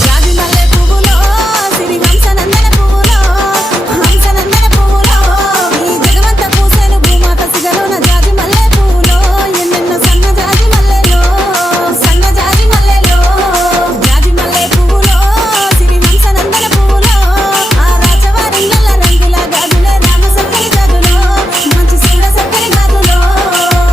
God